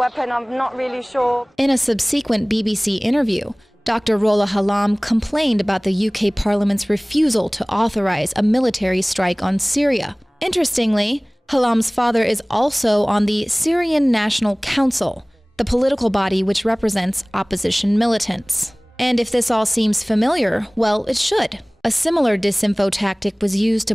weapon, I'm not really sure. In a subsequent BBC interview, Dr. Rola Hallam complained about the UK Parliament's refusal to authorize a military strike on Syria. Interestingly, Hallam's father is also on the Syrian National Council, the political body which represents opposition militants. And if this all seems familiar, well, it should. A similar disinfo tactic was used to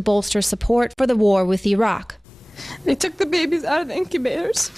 bolster support for the war with Iraq. They took the babies out of the incubators.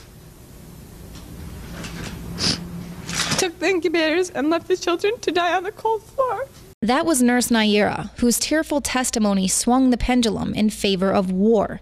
The incubators and left the children to die on the cold floor. That was Nurse Nayirah, whose tearful testimony swung the pendulum in favor of war.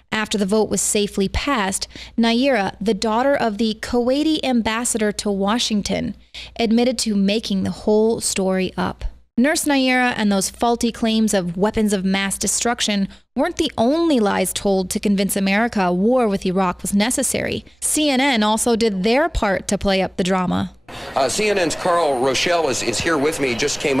After the vote was safely passed, Nayirah, the daughter of the Kuwaiti ambassador to Washington, admitted to making the whole story up. Nurse Nayirah and those faulty claims of weapons of mass destruction weren't the only lies told to convince America war with Iraq was necessary. CNN also did their part to play up the drama. Uh, CNN's Carl Rochelle is, is here with me, just came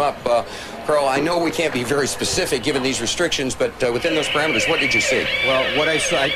up. Uh, Carl, I know we can't be very specific given these restrictions, but uh, within those parameters, what did you see? Well, what I saw, I,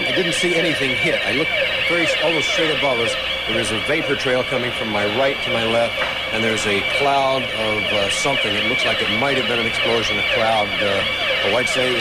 I didn't see anything hit. I looked very almost straight above us. There was a vapor trail coming from my right to my left, and there's a cloud of uh, something. It looks like it might have been an explosion, a cloud. Uh, oh, I'd say.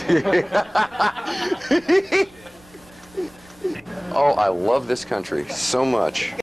oh, I love this country so much.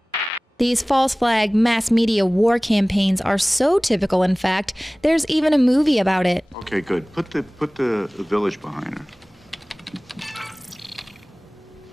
These false flag mass media war campaigns are so typical, in fact, there's even a movie about it. Okay, good. Put the put the, the village behind her.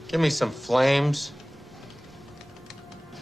Give me some flames.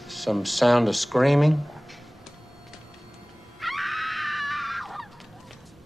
Some sound of screaming.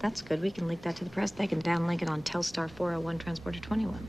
That's good. We can link that to the press. They can downlink it on Telstar 401 Transponder 21.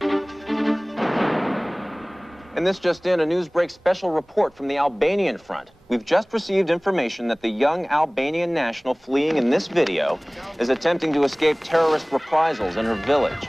And this just in, a Newsbreak special report from the Albanian front. We've just received information that the young Albanian national fleeing in this video is attempting to escape terrorist reprisals in her village.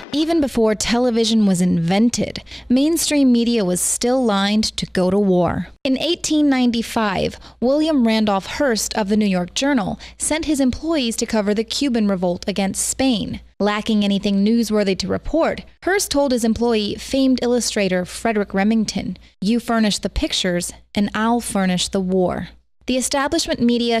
Even before television was invented, mainstream media was still lined to go to war. In 1895, William Randolph Hearst of the New York Journal sent his employees to cover the Cuban revolt against Spain. Lacking anything newsworthy to report, Hearst told his employee, famed illustrator Frederic Remington, You furnish the pictures, and I'll furnish the war. The establishment media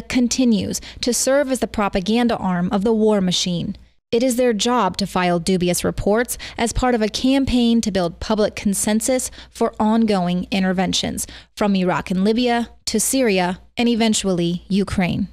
continues to serve as the propaganda arm of the war machine. It is their job to file dubious reports as part of a campaign to build public consensus for ongoing interventions, from Iraq and Libya to Syria and eventually Ukraine.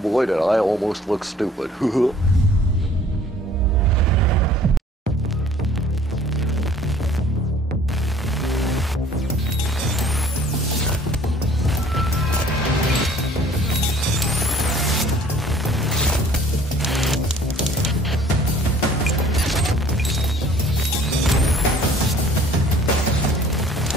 Boy, did I almost look stupid.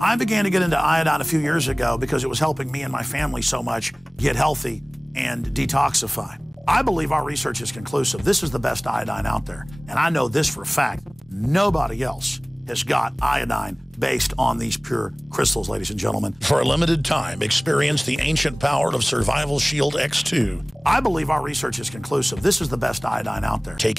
I began to get into iodine a few years ago because it was helping me and my family so much get healthy and detoxify. I believe our research is conclusive. This is the best iodine out there. And I know this for a fact. Nobody else has got iodine based on these pure crystals, ladies and gentlemen. For a limited time, experience the ancient power of Survival Shield X2. I believe our research is conclusive. This is the best iodine out there. Take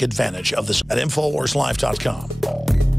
advantage of this at InfoWarsLife.com.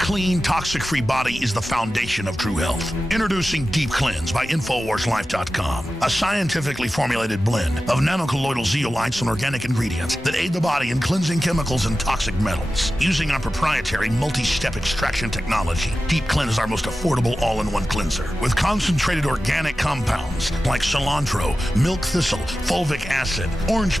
clean, toxic-free body is the foundation of true health. Introducing Deep Cleanse by InfoWarsLife.com, a scientifically formulated blend of nanocolloidal zeolites and organic ingredients that aid the body in cleansing chemicals and toxic metals. Using our proprietary multi-step extraction technology, Deep Cleanse is our most affordable all-in-one cleanser with concentrated organic compounds like cilantro, milk thistle, fulvic acid, orange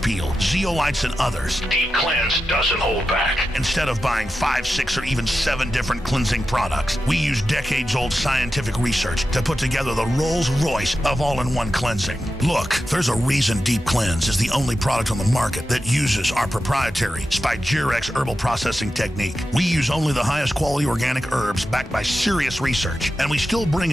peel, zeolites, and others. Deep Cleanse doesn't hold back. Instead of buying five, six, or even seven different different cleansing products. We use decades old scientific research to put together the Rolls Royce of all in one cleansing. Look, there's a reason Deep Cleanse is the only product on the market that uses our proprietary Spagyrex herbal processing technique. We use only the highest quality organic herbs backed by serious research, and we still bring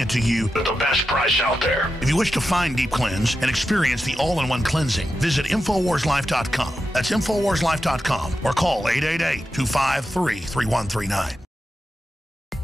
it to you at the best price out there. If you wish to find Deep Cleanse and experience the all in one cleansing, visit InfoWarsLife.com. That's InfoWarsLife.com or call 888 253 3139.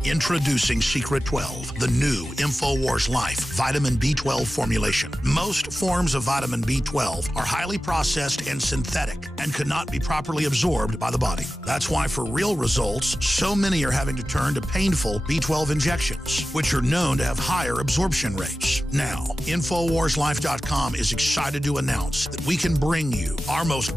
Introducing Secret 12, the new InfoWars Life vitamin B12 formulation. Most forms of vitamin B12 are highly processed and synthetic and could not be properly absorbed by the body. That's why, for real results, so many are having to turn to painful B12 injections, which are known to have higher absorption rates. Now, InfoWarsLife.com is excited to announce that we can bring you our most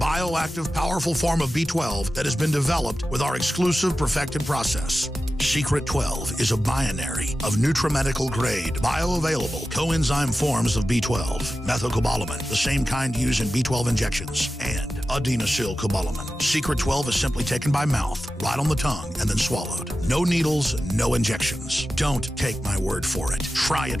bioactive, powerful form of B12 that has been developed with our exclusive perfected process. Secret 12 is a binary of nutramedical grade, bioavailable coenzyme forms of B12, methylcobalamin, the same kind used in B12 injections, and adenosylcobalamin. Secret 12 is simply taken by mouth, right on the tongue, and then swallowed. No needles, no injections. Don't take my word for it. Try it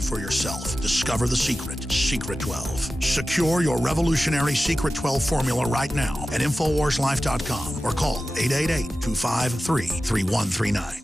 for yourself. Discover the secret. Secret 12. Secure your revolutionary Secret 12 formula right now at InfoWarsLife.com or call 888 253 3139.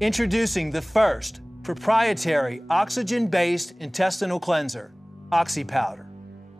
Introducing the first proprietary oxygen-based intestinal cleanser, OxyPowder.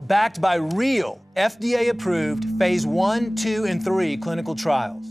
Backed by real FDA-approved phase 1, 2, and 3 clinical trials.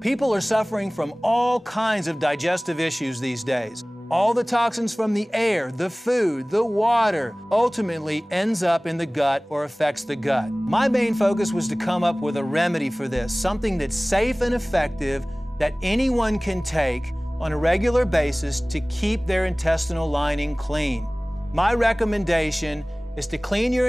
People are suffering from all kinds of digestive issues these days. All the toxins from the air, the food, the water ultimately ends up in the gut or affects the gut. My main focus was to come up with a remedy for this, something that's safe and effective that anyone can take on a regular basis to keep their intestinal lining clean. My recommendation is to clean your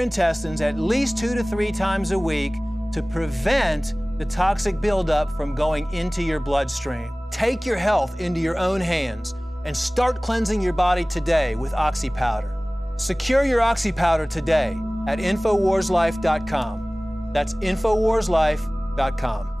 intestines at least two to three times a week to prevent the toxic buildup from going into your bloodstream. Take your health into your own hands and start cleansing your body today with Oxy Powder. Secure your Oxy Powder today at InfoWarsLife.com. That's InfoWarsLife.com.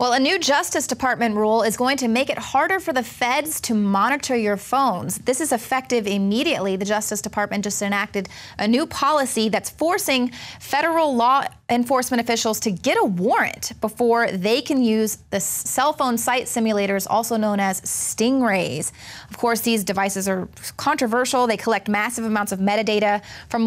Well, a new Justice Department rule is going to make it harder for the feds to monitor your phones. This is effective immediately. The Justice Department just enacted a new policy that's forcing federal law enforcement officials to get a warrant before they can use the cell phone site simulators, also known as stingrays. Of course, these devices are controversial. They collect massive amounts of metadata from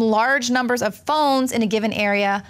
large numbers of phones in a given area.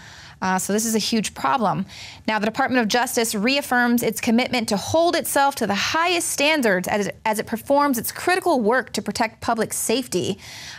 Uh, so this is a huge problem. Now, the Department of Justice reaffirms its commitment to hold itself to the highest standards as it, as it performs its critical work to protect public safety.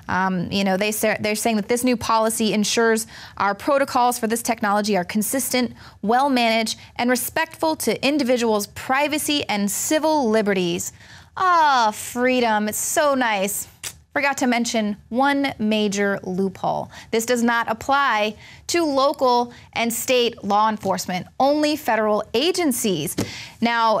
Um, you know, they say, they're saying that this new policy ensures our protocols for this technology are consistent, well managed, and respectful to individuals' privacy and civil liberties. Ah, oh, freedom. It's so nice. Forgot to mention one major loophole. This does not apply to local and state law enforcement, only federal agencies. Now,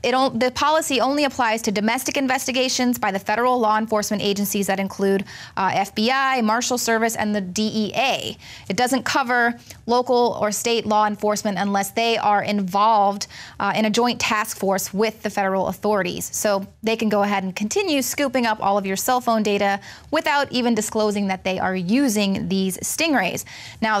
it, the policy only applies to domestic investigations by the federal law enforcement agencies that include uh, FBI, Marshal Service, and the DEA. It doesn't cover local or state law enforcement unless they are involved uh, in a joint task force with the federal authorities. So they can go ahead and continue scooping up all of your cell phone data without even disclosing that they are using these stingrays. Now,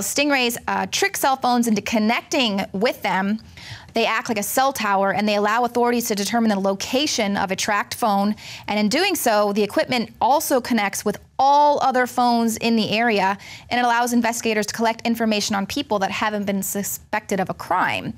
stingrays uh, trick cell phones into connecting with them. They act like a cell tower and they allow authorities to determine the location of a tracked phone. And in doing so, the equipment also connects with all other phones in the area and it allows investigators to collect information on people that haven't been suspected of a crime.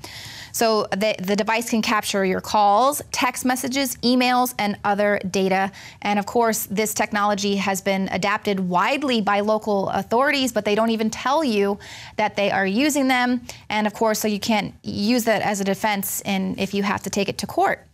So the, the device can capture your calls, text messages, emails, and other data. And of course, this technology has been adapted widely by local authorities, but they don't even tell you that they are using them. And of course, so you can't use that as a defense in, if you have to take it to court.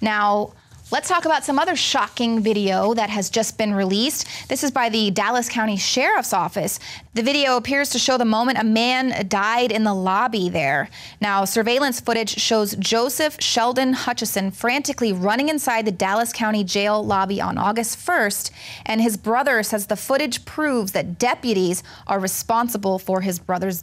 Now, Let's talk about some other shocking video that has just been released. This is by the Dallas County Sheriff's Office. The video appears to show the moment a man died in the lobby there. Now, surveillance footage shows Joseph Sheldon Hutcheson frantically running inside the Dallas County jail lobby on August 1st, and his brother says the footage proves that deputies are responsible for his brother's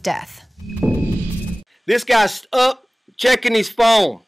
death. This guy's up checking his phone.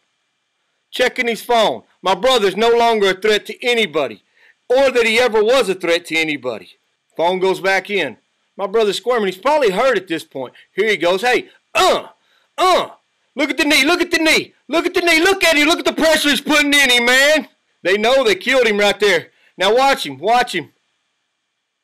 Checking his phone. My brother's no longer a threat to anybody, or that he ever was a threat to anybody. Phone goes back in. My brother's squirming. He's probably hurt at this point. Here he goes. Hey, uh, uh, look at the knee. Look at the knee. Look at the knee. Look at him. Look at the pressure he's putting in him, man. They know they killed him right there. Now watch him. Watch him.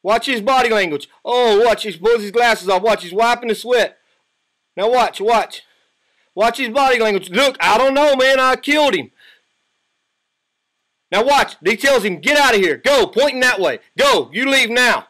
Watch his body language. Oh, watch. He pulls his glasses off. Watch. He's wiping the sweat. Now watch. Watch. Watch his body language. Look, I don't know, man. I killed him. Now watch. He tells him, get out of here. Go. Pointing that way. Go. You leave now.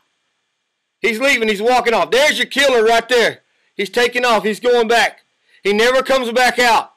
He's leaving. He's walking off. There's your killer right there. He's taking off. He's going back. He never comes back out.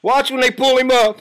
Watch when they pull him up.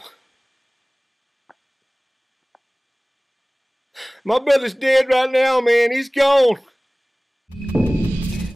My brother's dead right now, man. He's gone.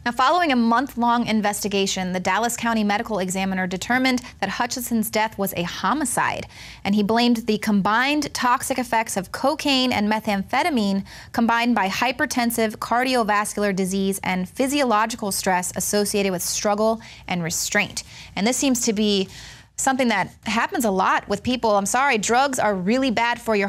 Now, following a month long investigation, the Dallas County medical examiner determined that Hutcheson's death was a homicide, and he blamed the combined toxic effects of cocaine and methamphetamine combined by hypertensive cardiovascular disease and physiological stress associated with struggle and restraint. And this seems to be something that happens a lot with people. I'm sorry, drugs are really bad for your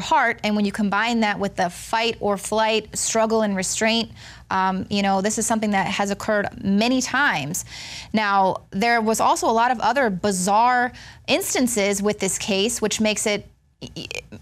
heart, and when you combine that with the fight or flight, struggle and restraint, um, you know, this is something that has occurred many times. Now, there was also a lot of other bizarre instances with this case, which makes it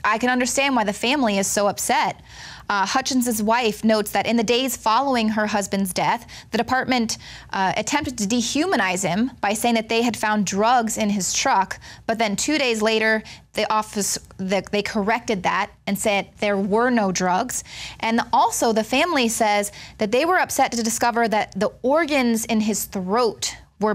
I can understand why the family is so upset. Uh, Hutcheson's wife notes that in the days following her husband's death, the department uh, attempted to dehumanize him by saying that they had found drugs in his truck, but then two days later, the office the, they corrected that and said there were no drugs. And also, the family says that they were upset to discover that the organs in his throat were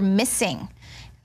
missing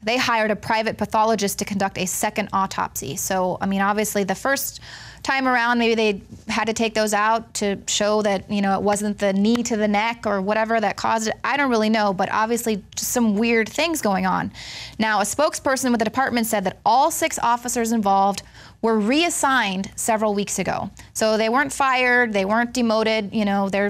they hired a private pathologist to conduct a second autopsy. So, I mean, obviously, the first time around, maybe they had to take those out to show that, you know, it wasn't the knee to the neck or whatever that caused it. I don't really know, but obviously, just some weird things going on. Now, a spokesperson with the department said that all six officers involved were reassigned several weeks ago. So they weren't fired, they weren't demoted, you know, they're,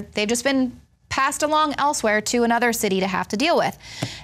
they've just been passed along elsewhere to another city to have to deal with.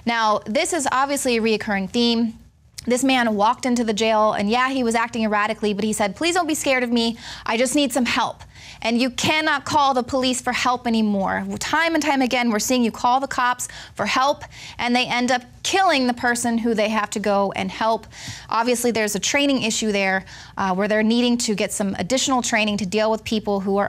Now, this is obviously a reoccurring theme. This man walked into the jail, and yeah, he was acting erratically, but he said, Please don't be scared of me. I just need some help. And you cannot call the police for help anymore. Time and time again, we're seeing you call the cops for help, and they end up killing the person who they have to go and help. Obviously, there's a training issue there uh, where they're needing to get some additional training to deal with people who are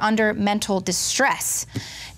under mental distress.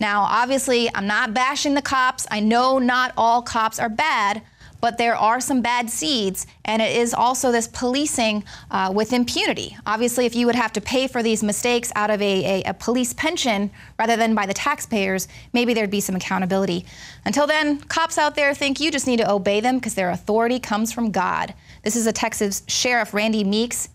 Now, obviously, I'm not bashing the cops. I know not all cops are bad but there are some bad seeds, and it is also this policing uh, with impunity. Obviously, if you would have to pay for these mistakes out of a, a, a police pension rather than by the taxpayers, maybe there'd be some accountability. Until then, cops out there think you just need to obey them because their authority comes from God. This is a Texas Sheriff Randy Meeks.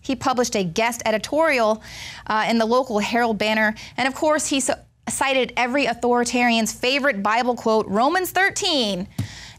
He published a guest editorial uh, in the local Herald Banner, and of course, he so cited every authoritarian's favorite Bible quote, Romans 13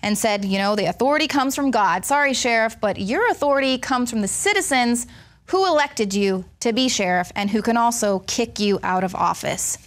and said, you know, the authority comes from God. Sorry, Sheriff, but your authority comes from the citizens who elected you to be sheriff and who can also kick you out of office.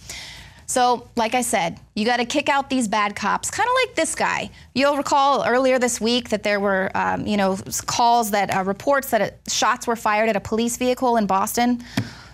So, like I said, you got to kick out these bad cops, kind of like this guy. You'll recall earlier this week that there were, um, you know, calls that uh, reports that it, shots were fired at a police vehicle in Boston,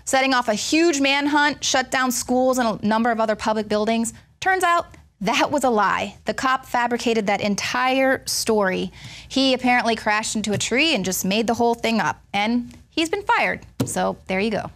setting off a huge manhunt, shut down schools and a number of other public buildings. Turns out that was a lie. The cop fabricated that entire story. He apparently crashed into a tree and just made the whole thing up. And he's been fired. So there you go.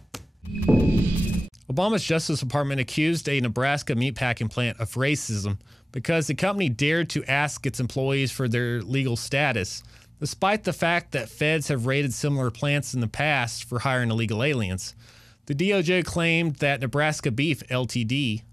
Obama's Justice Department accused a Nebraska meatpacking plant of racism because the company dared to ask its employees for their legal status, despite the fact that feds have raided similar plants in the past for hiring illegal aliens. The DOJ claimed that Nebraska Beef Ltd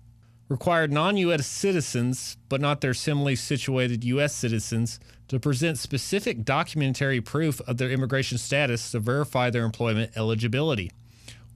required non U.S. citizens, but not their similarly situated U.S. citizens, to present specific documentary proof of their immigration status to verify their employment eligibility.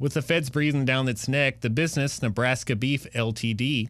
With the feds breathing down its neck, the business, Nebraska Beef Ltd.,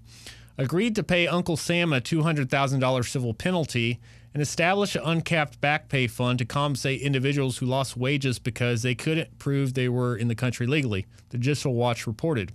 agreed to pay Uncle Sam a $200,000 civil penalty and establish an uncapped back pay fund to compensate individuals who lost wages because they couldn't prove they were in the country legally, the Digital Watch reported.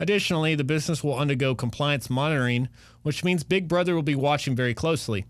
Additionally, the business will undergo compliance monitoring, which means Big Brother will be watching very closely.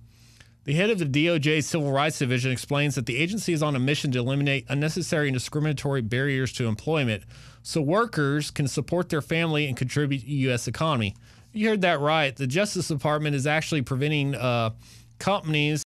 The head of the DOJ Civil Rights Division explains that the agency is on a mission to eliminate unnecessary and discriminatory barriers to employment so workers can support their family and contribute to the U.S. economy. You heard that right. The Justice Department is actually preventing uh, companies